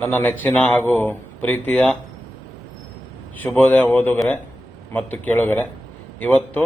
ನನ್ನ ನೆಚ್ಚಿನ ಹಾಗೂ ಪ್ರೀತಿಯ ಶುಭೋದಯ ಓದುಗರೆ ಮತ್ತು ಕೇಳುಗರೆ, ಇವತ್ತು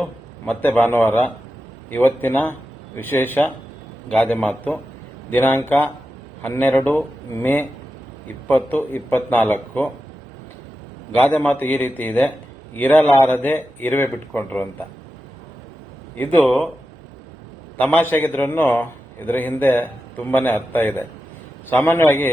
ಮತ್ತೆ ಭಾನುವಾರ ಇವತ್ತಿನ ವಿಶೇಷ ಗಾದೆ ಮಾತು, ದಿನಾಂಕ ಹನ್ನೆರಡು ಮೇ ಇಪ್ಪತ್ತು ಇಪ್ಪತ್ನಾಲ್ಕು. ಗಾದೆ ಮಾತು ಈ ರೀತಿ ಇದೆ, ಇರಲಾರದೆ ಇರುವೆ ಬಿಟ್ಕೊಂಡ್ರು ಅಂತ. ಇದು ತಮಾಷೆಗಿದ್ರೂ ಇದರ ಹಿಂದೆ ತುಂಬಾ ಅರ್ಥ ಇದೆ. ಸಾಮಾನ್ಯವಾಗಿ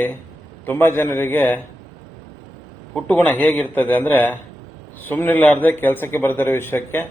ತುಂಬ ಜನರಿಗೆ ಹುಟ್ಟುಗುಣ ಹೇಗಿರ್ತದೆ ಅಂದರೆ ಸುಮ್ಮನಿಲ್ಲಾರ್ದೆ ಕೆಲಸಕ್ಕೆ ಬರೆದಿರೋ ವಿಷಯಕ್ಕೆ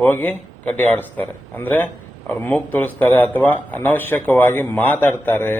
ಹೋಗಿ ಕಡ್ಡಿ ಆಡಿಸ್ತಾರೆ. ಅಂದರೆ ಅವ್ರು ಮೂಗು ತುಳಿಸ್ತಾರೆ ಅಥವಾ ಅನವಶ್ಯಕವಾಗಿ ಮಾತಾಡ್ತಾರೆ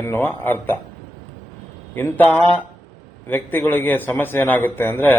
ಎನ್ನುವ ಅರ್ಥ. ಇಂತಹ ವ್ಯಕ್ತಿಗಳಿಗೆ ಸಮಸ್ಯೆ ಏನಾಗುತ್ತೆ ಅಂದರೆ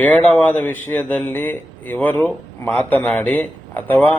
ಬೇಡವಾದ ವಿಷಯದಲ್ಲಿ ಇವರು ಮಾತನಾಡಿ ಅಥವಾ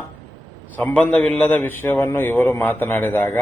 ಸಂಬಂಧವಿಲ್ಲದ ವಿಷಯವನ್ನು ಇವರು ಮಾತನಾಡಿದಾಗ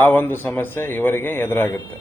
ಆ ಒಂದು ಸಮಸ್ಯೆ ಇವರಿಗೆ ಎದುರಾಗುತ್ತೆ.